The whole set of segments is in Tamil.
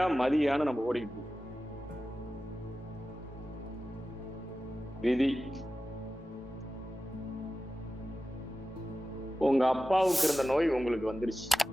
மதியா மதியான்னு நம்ம ஓடிக்கிட்டு விதி. உங்க அப்பாவுக்கு இருந்த நோய் உங்களுக்கு வந்துருச்சு.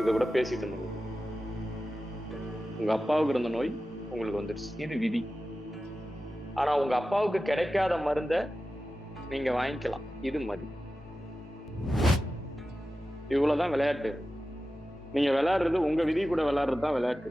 இதை கூட பேசிட்டு இருந்தோம். உங்க அப்பாவுக்கு இருந்த நோய் உங்களுக்கு வந்துருச்சு. இது விதி. ஆனா உங்க அப்பாவுக்கு கிடைக்காத மருந்த நீங்க வாங்கிக்கலாம். இது மதி. இவ்வளவுதான் விளையாட்டு. நீங்க விளையாடுறது உங்க விதி கூட விளையாடுறது தான் விளையாட்டு.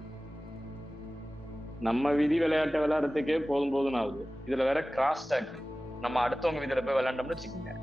நம்ம விதி விளையாட்டை விளையாடுறதுக்கே போதும் போதும் ஆகுது. இதுல வேற கிராஸ் டாக் நம்ம அடுத்தவங்க விதியில போய் விளையாண்டோம்னு வச்சுக்கோங்க.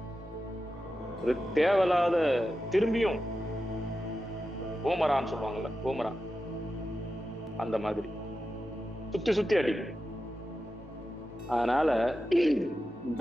அது தேவையில்லாத திரும்பியும் பூமரான்னு சொல்லுவாங்கல்ல பூமரா அந்த மாதிரி. சுத்தி சுத்தி அடிக்கும். அதனால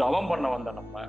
தவம் பண்ண வந்த நம்ம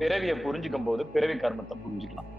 பிறவியை புரிஞ்சுக்கும் போது பிறவி கர்மத்தை புரிஞ்சுக்கலாம்.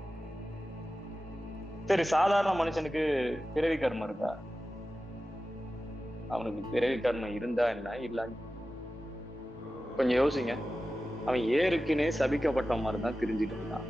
சரி சாதாரண மனுஷனுக்கு பிறவி கர்மம் இருக்கா? அவனுக்கு பிறவி கர்மம் இருந்தா என்ன? இல்ல கொஞ்சம் யோசிங்க. அவன் ஏருக்குன்னே சபிக்கப்பட்ட மாதிரி தான் தெரிஞ்சுட்டு இருக்கான்.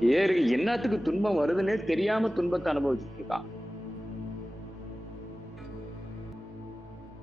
ஏரு என்னத்துக்கு துன்பம் வருதுன்னே தெரியாம துன்பத்தை அனுபவிச்சுட்டு இருக்கான்.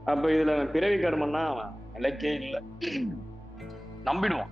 அப்ப இதுல அவன் பிறவி கர்மம்னா அவன் நிலைக்கே இல்லை. நம்பிடுவான்.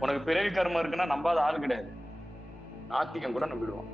உனக்கு பிறவி கர்மம் இருக்குன்னா நம்பாத ஆள் கிடையாது. நாத்திகம் கூட நம்பிடுவான்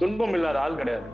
துன்பம் இல்லாத ஆள் கிடையாது.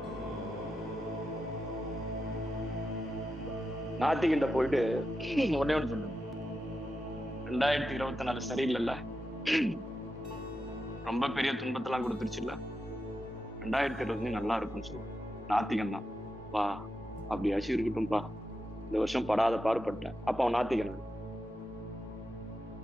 நாத்திகிட்ட போயிட்டு உடனே ஒன்று சொல்லு ரெண்டாயிரத்தி இருபத்தி நாலு சரியில்லைல்ல? ரொம்ப பெரிய துன்பத்தெல்லாம் கொடுத்துருச்சுல்ல? ரெண்டாயிரத்தி இருபத்தஞ்சு நல்லா இருக்கும்னு சொல்லு நாத்திகன் தான். பா அப்படியாச்சும் இருக்கட்டும்பா இந்த வருஷம் படாத பாடுபட்டேன். அப்ப அவன் நாத்திகன்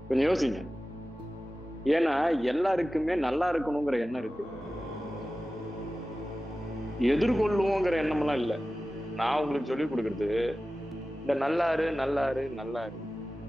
கொஞ்சம் யோசிங்க. ஏன்னா எல்லாருக்குமே நல்லா இருக்கணுங்கிற எண்ணம் இருக்கு. எதிர்கொள்ளுவோங்கிற எண்ணம்லாம் இல்ல. நான் உங்களுக்கு சொல்லி கொடுக்கறது இந்த நல்லாரு நல்லாரு நல்லாரு.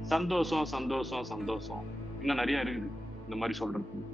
சந்தோஷம் சந்தோஷம் சந்தோஷம். இன்னும் நிறைய இருக்குது. இந்த மாதிரி சொல்றது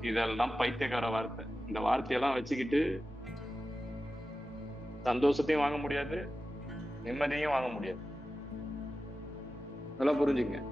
இதெல்லாம் பைத்தியக்கார வார்த்தை. இந்த வார்த்தையெல்லாம் வச்சுக்கிட்டு சந்தோஷத்தையும் வாங்க முடியாது நிம்மதியும் வாங்க முடியாது. நல்லா புரிஞ்சுங்க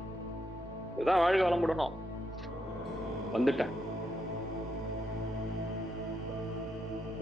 இதுதான் வாழ்க வளமுடணும் வந்துட்டேன்.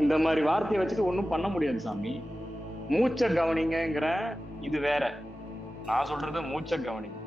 இந்த மாதிரி வார்த்தையை வச்சுட்டு ஒண்ணும் பண்ண முடியாது சாமி. மூச்சை கவனிங்கிற இது வேற. நான் சொல்றது மூச்சை கவனிங்க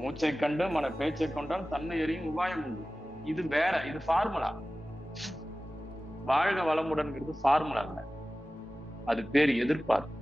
மூச்சை கண்டு மன பேச்சை கொண்டால் தன்னை எறியும் உபாயம் உண்டு. இது வேற இது ஃபார்முலா வாழ்க வளமுடன்ங்கிறது ஃபார்முலா இல்லை. அது பேர் எதிர்பார்ப்பு.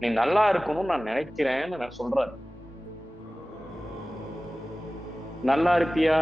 நீ நல்லா இருக்கணும்னு நான் நினைக்கிறேன்னு நான் சொல்றாரு நல்லா இருப்பியா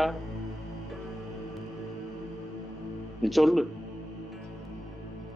சொல்லு.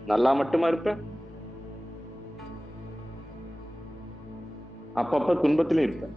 நல்லா மட்டுமா இருப்ப? அப்பப்ப துன்பத்திலும் இருப்ப.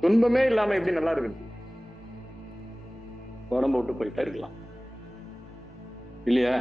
துன்பமே இல்லாம எப்படி நல்லா இருக்குது உடம்பு விட்டு போயிட்டா இருக்கலாம். இல்லையா?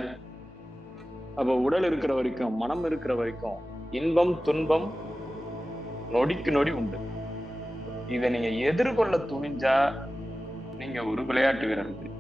அப்ப உடல் இருக்கிற வரைக்கும் மனம் இருக்கிற வரைக்கும் இன்பம் துன்பம் நொடிக்கு நொடி உண்டு. இதை நீங்க எதிர்கொள்ள துணிஞ்சா நீங்க ஒரு விளையாட்டு வீரர்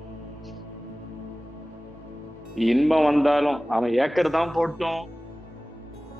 இன்பம் வந்தாலும் அவன் ஏக்கர் தான் போட்டும்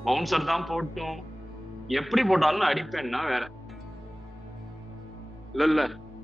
பவுன்சர் தான் போட்டும். எப்படி போட்டாலும் அடிப்பேன்னா வேற. இல்ல இல்ல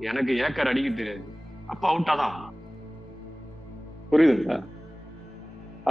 எனக்கு ஏக்கர் அடிக்க தெரியாது. அப்ப அவுட்டா தான் புரியுதுங்களா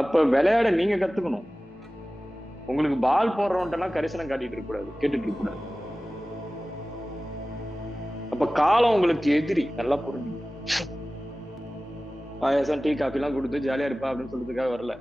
அப்ப விளையாட நீங்க கத்துக்கணும். உங்களுக்கு பால் போடுறவன்ட்டெல்லாம் கரிசனம் காட்டிட்டு இருக்க கூடாது கேட்டுட்டு இருக்க கூடாது. அப்ப காலம் உங்களுக்கு எதிரி நல்லா புரிஞ்சு பாயாசம் டீ காஃபி எல்லாம் கொடுத்து ஜாலியா இருப்பா அப்படின்னு சொல்றதுக்காக வரல.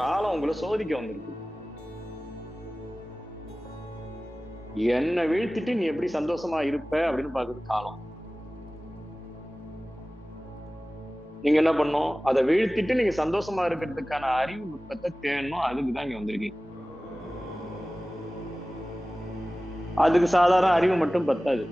காலம் உங்களை சோதிக்க வந்திருக்கு. என்னை வீழ்த்திட்டு நீ எப்படி சந்தோஷமா இருப்ப அப்படின்னு பாக்குறது காலம். நீங்க என்ன பண்ணும் அதை வீழ்த்திட்டு நீங்க சந்தோஷமா இருக்கிறதுக்கான அறிவு நுட்பத்தை தேடணும். அதுக்கு தான் இங்க வந்திருக்கீங்க. அதுக்கு சாதாரண அறிவு மட்டும் பத்தாது.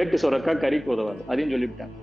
ஏட்டு சுரக்கா கறிக்கு உதவாது அதையும் சொல்லிவிட்டாங்க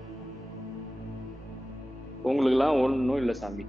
உங்களுக்கு எல்லாம் ஒண்ணும் இல்ல சாமி.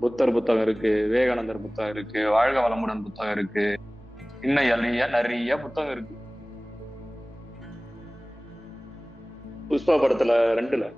புத்தர் புத்தகம் இருக்கு விவேகானந்தர் புத்தகம் இருக்கு வாழ்க வளமுடன் புத்தகம் இருக்கு. இன்னும் எளிய நிறைய புத்தகம் இருக்கு. புஷ்பா படத்துல ரெண்டுல.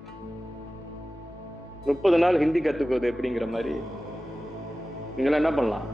முப்பது நாள் ஹிந்தி கத்துக்குவது எப்படிங்கிற மாதிரி நீங்க என்ன பண்ணலாம்?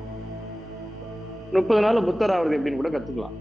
முப்பது நாள் புத்தர் ஆகுறது எப்படின்னு கூட கத்துக்கலாம்.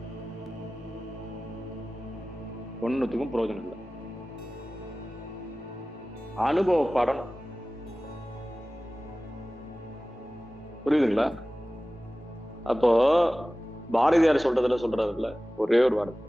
ஒன்னுத்துக்கும் பிரயோஜனம் இல்லை. அனுபவப்படணும். புரியுதுங்களா? அப்போ பாரதியார் சொல்றதுல சொல்றதுல ஒரே ஒரு வார்த்தை.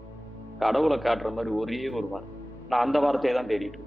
கடவுளை காட்டுற மாதிரி ஒரே ஒரு வார்த்தை. நான் அந்த வார்த்தையை தான் தேடிட்டு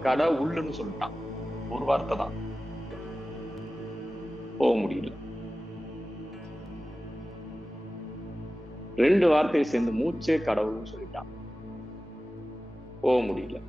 கடை உள்ளுன்னு சொல்லிட்டான். ஒரு வார்த்தை தான். போக முடியல. ரெண்டு வார்த்தையை சேர்ந்து மூச்சே கடவுள்னு சொல்லிட்டான். போக முடியல.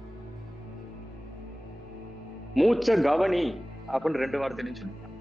மூச்ச கவனி அப்படின்னு ரெண்டு வார்த்தையும் சொல்லிட்டான்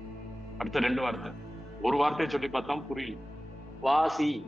அடுத்த ரெண்டு வார்த்தை. ஒரு வார்த்தையை சொல்லி பார்த்தா புரியல. வாசி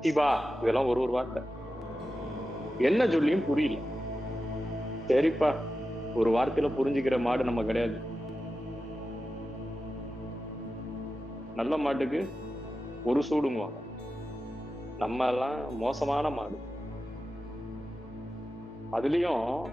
சிவா இதெல்லாம் ஒரு ஒரு வார்த்தை. என்ன சொல்லியும் புரியல. சரிப்பா ஒரு வார்த்தையில புரிஞ்சுக்கிற மாடு நம்ம கிடையாது. நல்ல மாட்டுக்கு ஒரு சூடுங்குவாங்க. நம்ம எல்லாம் மோசமான மாடு. அதுலயும்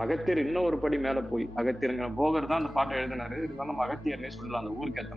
அகத்தியர் இன்னும் ஒரு படி மேல போய் அகத்தியருங்க போகர் தான் அந்த பாட்டை எழுதினாரு. இருந்தாலும் அகத்தியர்னே சொல்லலாம் அந்த ஊருக்கு ஏத்த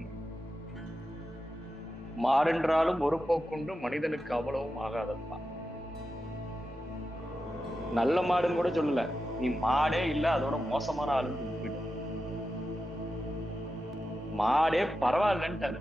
மாறென்றாலும் ஒரு போக்குண்டு மனிதனுக்கு அவ்வளவும் ஆகாததுதான் நல்ல மாடுன்னு கூட சொல்லல. நீ மாடே இல்ல அதோட மோசமான ஆளுன்னு சொல்லிட்டு. மாடே பரவாயில்லன்ட்டாரு.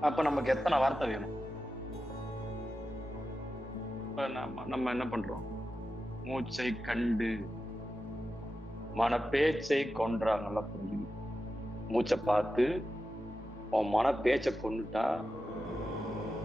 அப்ப நமக்கு எத்தனை வார்த்தை வேணும்? இப்ப நம்ம நம்ம என்ன பண்றோம்? மூச்சை கண்டு மன பேச்சை கொன்றா நல்லா மூச்சை பார்த்து உன் மன பேச்சை கொண்டுட்டா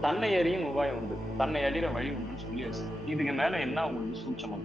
தன்னை எறியும் உபாயம் உண்டு. தன்னை எறிகிற வழி உண்டுன்னு சொல்லி இதுக்கு மேல என்ன உங்களுக்கு சூட்சம்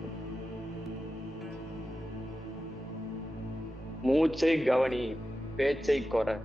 மூச்சை கவனி பேச்சை குறை.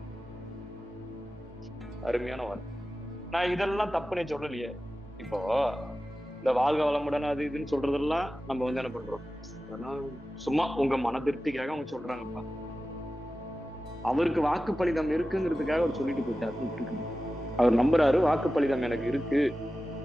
அருமையான வார்த்தை. நான் இதெல்லாம் தப்புனே சொல்லலையே. இப்போ இந்த வாழ்க வளமுடன் அது இதுன்னு சொல்றதெல்லாம் நம்ம வந்து என்ன பண்றோம்? அதெல்லாம் சும்மா உங்க மன திருப்திக்காக அவங்க சொல்றாங்கப்பா. அவருக்கு வாக்கு பலிதம் இருக்குங்கிறதுக்காக அவர் சொல்லிட்டு போயிட்டாரு. அவர் நம்புறாரு வாக்கு பலிதம் எனக்கு இருக்கு.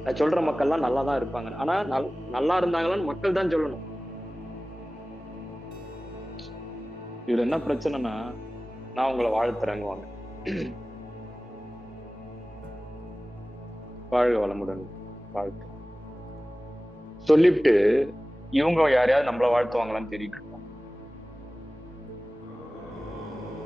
நான் சொல்ற மக்கள்லாம் நல்லா தான் இருப்பாங்க. ஆனா நல் நல்லா இருந்தாங்களான்னு மக்கள் தான் சொல்லணும். இதுல என்ன பிரச்சனைனா நான் உங்களை வாழ்த்துறேங்க வாங்க வாழ்க வளமுடன். வாழ்த்து. சொல்லிவிட்டு இவங்க யாரையாவது நம்மள வாழ்த்துவாங்களான்னு தெரியும்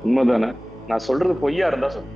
உண்மைதானே? நான் சொல்றது பொய்யா இருந்தா சொல்ல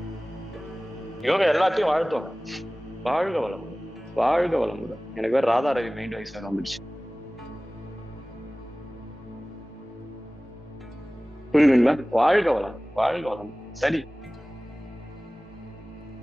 இவங்க எல்லாத்தையும் வாழ்த்துவாங்க. வாழ்க வளமுடன். வாழ்க வளமுடன். எனக்கு வேற ராதா ரவி மைண்ட் வயசு வந்துடுச்சு புரியுதுங்களா? வாழ்க வளம். வாழ்க வளம். சரி.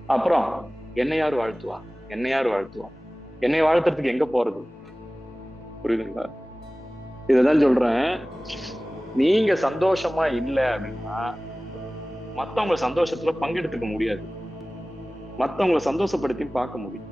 அப்புறம் என்னை யார் வாழ்த்துவா? என்னை யார் வாழ்த்துவா? என்னை வாழ்த்துறதுக்கு எங்க போறது? புரியுதுங்களா? இததான் சொல்றேன். நீங்க சந்தோஷமா இல்லை அப்படின்னா மத்தவங்க சந்தோஷத்துல பங்கெடுத்துக்க முடியாது. மத்தவங்களை சந்தோஷப்படுத்தி பார்க்க முடியும்.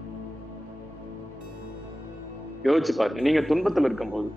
யோசிச்சு பாருங்க. நீங்க துன்பத்துல இருக்கும்போது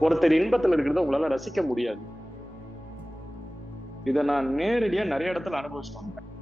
ஒருத்தர் இன்பத்துல இருக்கிறத உங்களால ரசிக்க முடியாது. இத நான் நேரடியா நிறைய இடத்துல அனுபவிச்சுட்டு வந்தேன்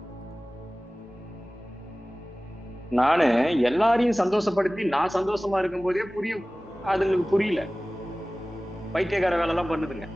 நானு எல்லாரையும் சந்தோஷப்படுத்தி நான் சந்தோஷமா இருக்கும் போதே புரியும். அதுங்களுக்கு புரியல. பைத்தியக்கார வேலை எல்லாம் பண்ணுதுங்க.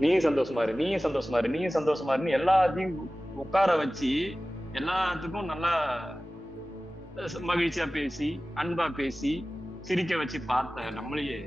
நீயும் சந்தோஷமா இரு நீயும் சந்தோஷமா இரு நீயும் சந்தோஷமா இருன்னு எல்லாத்தையும் உட்கார வச்சு எல்லாத்துக்கும் நல்லா மகிழ்ச்சியா பேசி அன்பா பேசி சிரிக்க வச்சு பார்த்த நம்மளையே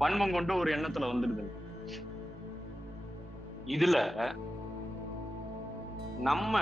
வன்மம் கொண்டு ஒரு எண்ணத்துல வந்துடுது. இதுல நம்ம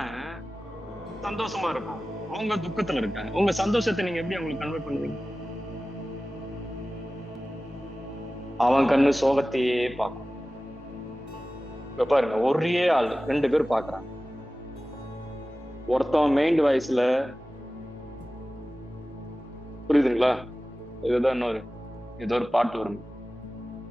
சந்தோஷமா இருப்போம். அவங்க துக்கத்துல இருக்காங்க. உங்க சந்தோஷத்தை நீங்க எப்படி அவங்களுக்கு கன்வே பண்ணுவீங்க? அவன் கண்ணு சோகத்தையே பார்க்கும். இப்ப பாருங்க ஒரே ஆள் ரெண்டு பேர் பாக்குறாங்க ஒருத்தவன் மெயின் வாய்ஸ்ல புரியுதுங்களா? இதுதான் இன்னொரு ஏதோ ஒரு பாட்டு வரும்.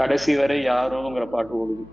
கடைசி வரை யாரோங்கிற பாட்டு ஓடுது.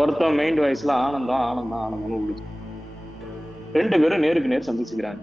ஒருத்தன் மெயின் வாய்ஸ்ல ஆனந்தம் ஆனந்தம் ஆனந்தம்னு ஓடுது. ரெண்டு பேரும் நேருக்கு நேர் சந்திச்சுக்கிறாங்க.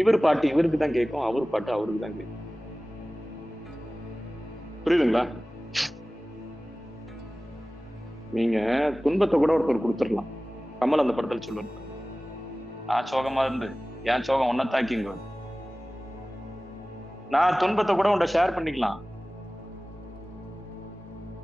இவர் பாட்டு இவருக்கு தான் கேட்கும் அவர் பாட்டு அவருக்கு தான் கேட்கும். புரியுதுங்களா? நீங்க துன்பத்தை கூட ஒருத்தர் கொடுத்துடலாம். கமல் அந்த படத்துல சொல்லுவாங்க நான் சோகமா இருந்து என் சோகம் ஒன்ன தாக்கிங்க. நான் துன்பத்தை கூட உன்ட ஷேர் பண்ணிக்கலாம்.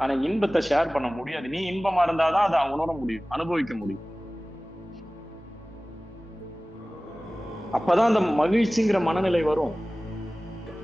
ஆனா இன்பத்தை ஷேர் பண்ண முடியாது. நீ இன்பமா இருந்தாதான் அதை உணர முடியும் அனுபவிக்க முடியும். அப்பதான் அந்த மகிழ்ச்சிங்கிற மனநிலை வரும்.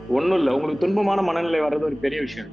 ஒண்ணும் இல்ல உங்களுக்கு துன்பமான மனநிலை வர்றது ஒரு பெரிய விஷயம்.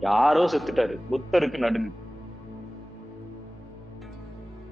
யாரோ செத்துட்டாரு. புத்தருக்கு நடுங்கு.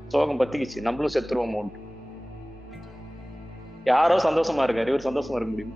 சோகம் பத்திக்கிச்சு. நம்மளும் செத்துருவோம்? யாரோ சந்தோஷமா இருக்காரு. இவர் சந்தோஷமா இருக்க முடியுமா?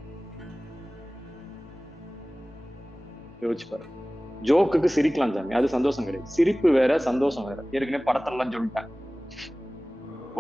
யோசிச்சு பாரு ஜோக்குக்கு சிரிக்கலாம் சாமி. அது சந்தோஷம் கிடையாது. சிரிப்பு வேற சந்தோஷம் வேற. ஏற்கனவே படத்தெல்லாம் சொல்லிட்டேன்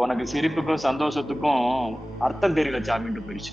உனக்கு சிரிப்புக்கும் சந்தோஷத்துக்கும் அர்த்தம் தெரியல சாமின்ட்டு போயிடுச்சு.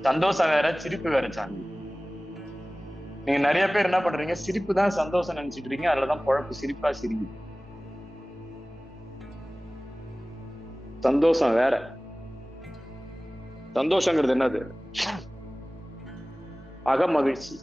சந்தோஷம் வேற சிரிப்பு வேற சாமி. நீங்க நிறைய பேர் என்ன பண்றீங்க? சிரிப்பு தான் சந்தோஷம் நினைச்சிட்டு இருக்கீங்க. அதுலதான் குழப்பு சிரிப்பா சிரிப்பு சந்தோஷம் வேற. சந்தோஷங்கிறது என்னது? அகமகிழ்ச்சி.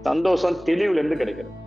சந்தோஷம் தெளிவுல இருந்து கிடைக்கிறது.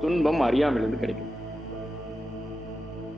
துன்பம் அறியாமலிருந்து கிடைக்கும்.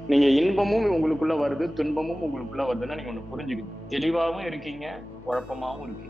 நீங்க இன்பமும் உங்களுக்குள்ள வருது துன்பமும் உங்களுக்குள்ள வருதுன்னா நீங்க ஒண்ணு புரிஞ்சுக்கணும். தெளிவாவும் இருக்கீங்க குழப்பமாவும் இருக்கீங்க.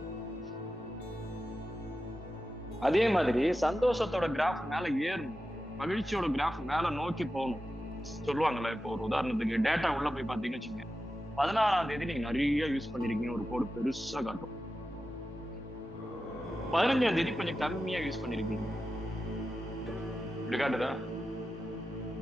அதே மாதிரி சந்தோஷத்தோட கிராஃப் மேல ஏறணும். மகிழ்ச்சியோட கிராஃப் மேல நோக்கி போகணும். சொல்லுவாங்கல்ல இப்போ ஒரு உதாரணத்துக்கு டேட்டா உள்ள போய் பாத்தீங்கன்னு வச்சுங்க பதினாறாம் தேதி நீங்க நிறைய யூஸ் பண்ணிருக்கீங்க ஒரு கோடு பெருசா காட்டும். பதினஞ்சாம் தேதி கொஞ்சம் கம்மியா யூஸ் பண்ணிருக்கீங்க. இப்படி காட்டுதா?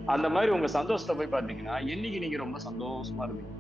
அந்த மாதிரி உங்க சந்தோஷத்தை போய் பாத்தீங்கன்னா என்னைக்கு நீங்க ரொம்ப சந்தோஷமா இருந்தீங்க?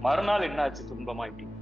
மறுநாள் என்ன ஆச்சு துன்பமாயிட்டீங்க.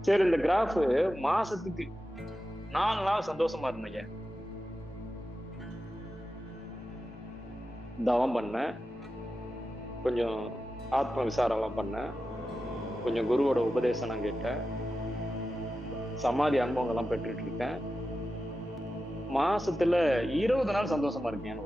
சரி இந்த கிராஃப் மாசத்துக்கு நாலு நாள் சந்தோஷமா இருந்தீங்க. தவம் பண்ணேன். கொஞ்சம் ஆத்ம விசாரம்லாம் பண்ணேன். கொஞ்சம் குருவோட உபதேசம் நான் கேட்டேன். சமாதி அனுபவங்கள்லாம் பெற்றுட்டு இருக்கேன். மாசத்துல இருபது நாள் சந்தோஷமா இருக்கேன்.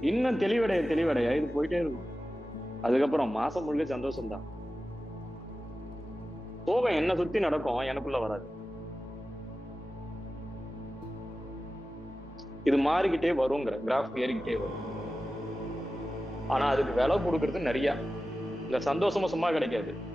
இன்னும் தெளிவடைய தெளிவடைய. இது போயிட்டே இருக்கும். அதுக்கப்புறம் மாசம் முழுக்க சந்தோஷம் தான் சோகம் என்ன சுத்தி நடக்கும் எனக்குள்ள வராது. இது மாறிக்கிட்டே வருங்கிற கிராஃப் ஏறிக்கிட்டே வரும். ஆனா அதுக்கு விலை கொடுக்கறது நிறைய. இந்த சந்தோஷமா சும்மா கிடைக்காது.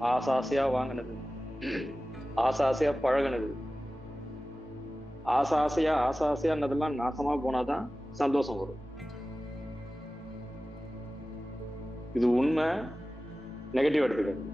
ஆசாசையா வாங்கினது. ஆசாசையா பழகினது. ஆசாசையா ஆசாசையான்னதெல்லாம் நாசமா போனாதான் சந்தோஷம் வரும். இது உண்மை நெகட்டிவ் எடுத்துக்கிறது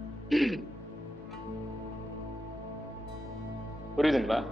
புரியுதுங்களா?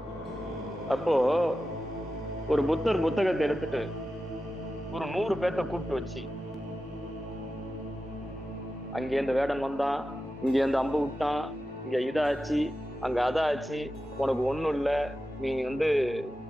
அப்போ ஒரு புத்தர் புத்தகத்தை எடுத்துட்டு ஒரு நூறு பேர்த்த கூப்பிட்டு வச்சு அங்கே இந்த வேடன் வந்தான். இங்க இந்த அம்பு விட்டான். இங்க இதாச்சு அங்க அதாச்சு. உனக்கு ஒண்ணும் இல்ல. நீ வந்து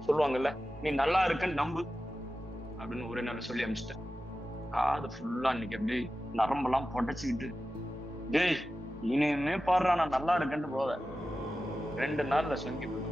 சொல்லுவாங்கல்ல நீ நல்லா இருக்குன்னு நம்பு. அப்படின்னு ஒரே நாள் சொல்லி அனுப்பிச்சிட்டேன். காது ஃபுல்லா இன்னைக்கு அப்படியே நரம்பெல்லாம் புடைச்சுக்கிட்டு டேய் இனிமே பாடுறா நான் நல்லா இருக்கேன்ட்டு போவேன் ரெண்டு நாள்ல சொங்கி போயிடும்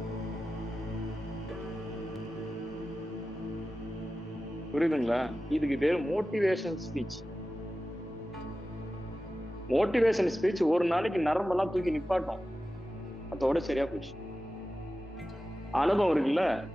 புரியுதுங்களா? இதுக்கு பேர் மோட்டிவேஷன் ஸ்பீச் மோட்டிவேஷன் ஸ்பீச் ஒரு நாளைக்கு நரம்பெல்லாம் தூக்கி நிப்பாட்டும். அதோட சரியா போச்சு. அனுபவம் இருக்குல்ல?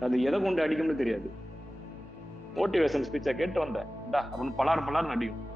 அது எதை கொண்டு அடிக்கும்னு தெரியாது. மோட்டிவேஷன் ஸ்பீச்சை கேட்டு வந்தேன். இந்தா அப்படின்னு பலார் பலார் அடிக்கும்.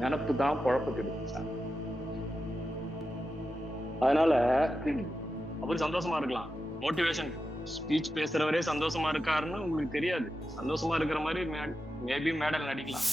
நினப்பு தான் குழப்பு சார். அதனால அப்படி சந்தோஷமா இருக்கலாம். மோட்டிவேஷன் ஸ்பீச் பேசுறவரே சந்தோஷமா இருக்காருன்னு உங்களுக்கு தெரியாது. சந்தோஷமா இருக்கிற மாதிரி மேபி மேடல் நடிக்கலாம்.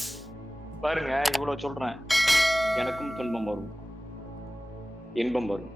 பாருங்க இவ்வளவு சொல்றேன். எனக்கும் துன்பம் வரும். இன்பம் வரும்.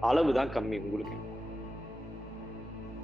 அளவு தான் கம்மி உங்களுக்கு.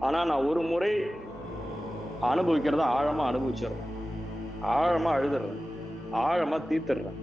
ஆனா நான் ஒரு முறை அனுபவிக்கிறத ஆழமா அனுபவிச்சிடுறேன். ஆழமா அழுதுடுறேன். ஆழமா தீர்த்துடுறேன்.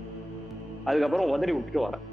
அதுக்கப்புறம் உதறி விட்டுட்டு வரேன்.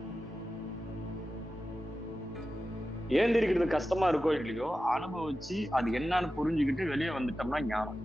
ஏந்திரிக்கிறது கஷ்டமா இருக்கோ இல்லையோ அனுபவிச்சு அது என்னன்னு புரிஞ்சுக்கிட்டு வெளியே வந்துட்டோம்னா ஞானம்.